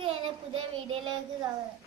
എല്ലാവർക്കും എന്റെ പുതിയ വീഡിയോയിലേക്ക് സ്വാഗതം.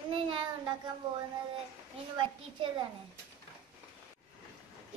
ഇന്ന് ഞാൻ ഉണ്ടാക്കാൻ പോകുന്നത് മീൻ വറ്റിച്ചതാണ്.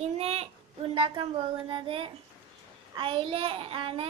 ഇന്ന് ഉണ്ടാക്കാൻ പോകുന്നത് അയില ആണ്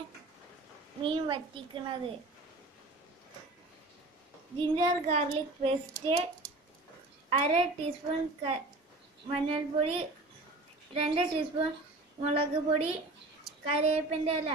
മീൻ വറ്റിക്കുന്നത്. ജിഞ്ചർ ഗാർലിക് പേസ്റ്റ് അര ടീസ്പൂൺ മഞ്ഞൾപ്പൊടി രണ്ട് ടീസ്പൂൺ മുളക് പൊടി കറിവേപ്പിന്റെ ഇല.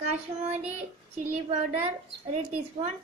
കാശ്മീരി ചില്ലി പൗഡർ ഒരു ടീസ്പൂൺ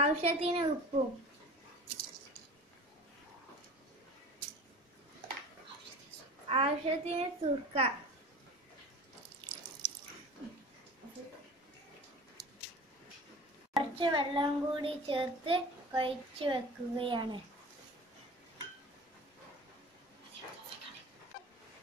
ആവശ്യത്തിന് ഉപ്പും. ആവശ്യത്തിന് സുർക്ക. കുറച്ച് വെള്ളം കൂടി ചേർത്ത് കുഴച്ച് വെക്കുകയാണ്.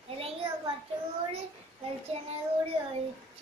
അല്ലെങ്കിൽ കുറച്ചുകൂടി വെളിച്ചെണ്ണ കൂടി ഒഴിച്ച്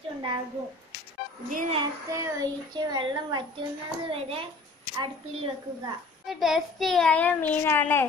ടേസ്റ്റ് ഉണ്ടാകും ഇത് നേരത്തെ ഒഴിച്ച് വെള്ളം വറ്റുന്നത് വരെ അടുപ്പിൽ വെക്കുക. ടേസ്റ്റിയായ മീനാണ്.